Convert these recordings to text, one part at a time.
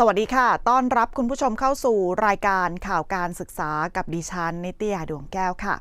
สวัสดีค่ะ ต้อนรับคุณผู้ชมเข้าสู่รายการข่าวการศึกษากับดิฉันนิตยาดวงแก้วค่ะ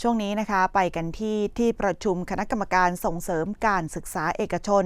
ช่วงนี้นะคะไปกันที่ที่ประชุมคณะกรรมการส่งเสริมการศึกษาเอกชน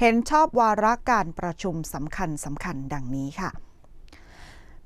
เห็นชอบวาระการประชุมสำคัญสำคัญดังนี้ค่ะ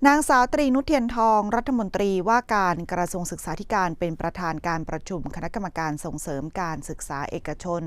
นางสาวตรีนุเทียนทองรัฐมนตรีว่าการกระทรวงศึกษาธิการเป็นประธานการประชุมคณะกรรมการส่งเสริมการศึกษาเอกชน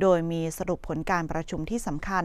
โดยมีสรุปผลการประชุมที่สำคัญ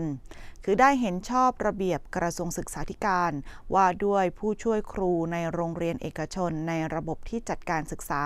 คือได้เห็นชอบระเบียบกระทรวงศึกษาธิการ ว่าด้วยผู้ช่วยครูในโรงเรียนเอกชนในระบบที่จัดการศึกษา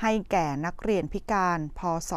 ให้แก่นักเรียนพิการพศ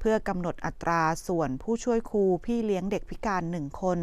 เพื่อกำหนดอัตราส่วนผู้ช่วยครูพี่เลี้ยงเด็กพิการหนึ่งคน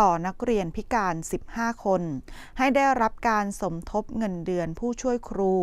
ต่อนักเรียนพิการ 15 คน ให้ได้รับการสมทบเงินเดือนผู้ช่วยครู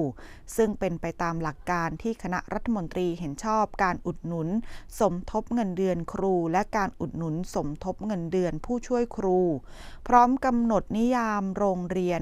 ซึ่งเป็นไปตามหลักการที่คณะรัฐมนตรีเห็นชอบการอุดหนุน สมทบเงินเดือนครู และการอุดหนุนสมทบเงินเดือนผู้ช่วยครู พร้อมกำหนดนิยามโรงเรียน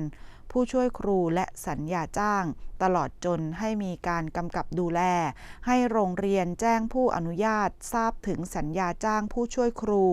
ผู้ช่วยครูและสัญญาจ้าง ตลอดจนให้มีการกำกับดูแล ให้โรงเรียนแจ้งผู้อนุญาตทราบถึงสัญญาจ้างผู้ช่วยครู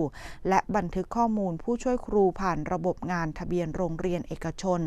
และบันทึกข้อมูลผู้ช่วยครูผ่านระบบงานทะเบียนโรงเรียนเอกชน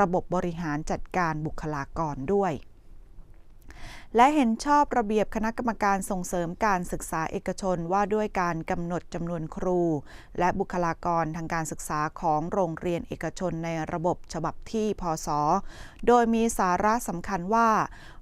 ระบบบริหารจัดการบุคลากรด้วย และเห็นชอบระเบียบคณะกรรมการส่งเสริมการศึกษาเอกชนว่าด้วยการกำหนดจำนวนครู และบุคลากรทางการศึกษาของโรงเรียนเอกชนในระบบฉบับที่พศ โดยมีสาระสำคัญว่า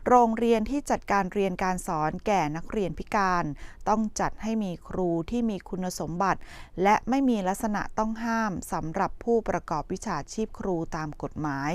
โรงเรียนที่จัดการเรียนการสอนแก่นักเรียนพิการ ต้องจัดให้มีครูที่มีคุณสมบัติ และไม่มีลักษณะต้องห้ามสำหรับผู้ประกอบวิชาชีพครูตามกฎหมาย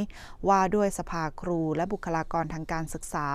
ว่าด้วยสภาครูและบุคลากรทางการศึกษา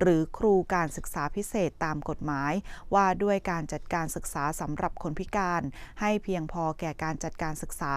หรืรือครูการศึกษาพิเศษตามกฎหมาย ว่าด้วยการจัดการศึกษาสำหรับคนพิการ ให้เพียงพอแก่การจัดการศึกษา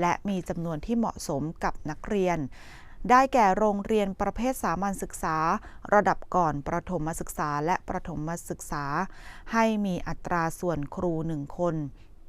และมีจำนวนที่เหมาะสมกับนักเรียนได้แก่โรงเรียนประเภทสามัญศึกษา ระดับก่อนประถมศึกษาและประถมศึกษา ให้มีอัตราส่วนครู 1 คน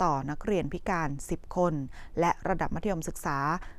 ต่อนักเรียนพิการ 10 คน และระดับมัธยมศึกษา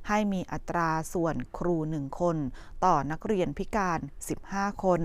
ให้มีอัตราส่วนครู 1 คน ต่อนักเรียนพิการ 15 คน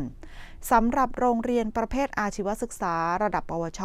สำหรับโรงเรียนประเภทอาชีวศึกษาระดับปวช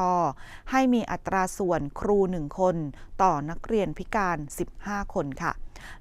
ให้มีอัตราส่วนครู 1 คน ต่อนักเรียนพิการ 15 คนค่ะ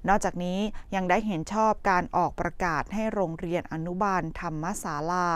นอกจากนี้ยังได้เห็นชอบการออกประกาศให้โรงเรียนอนุบาลธรรมศาลา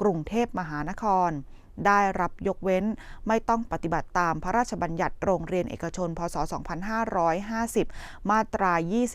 กรุงเทพมหานคร ได้รับยกเว้น ไม่ต้องปฏิบัติตามพระราชบัญญัติโรงเรียนเอกชน พศ 2550 มาตรา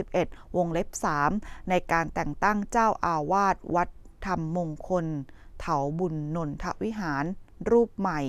21 วงเล็บ 3 ในการแต่งตั้งเจ้าอาวาสวัดธรรมมงคล เถาบุญนนทวิหาร รูปใหม่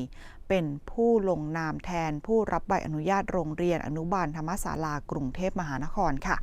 เป็นผู้ลงนามแทนผู้รับใบอนุญาตโรงเรียนอนุบาลธรรมศาลากรุงเทพมหานครค่ะ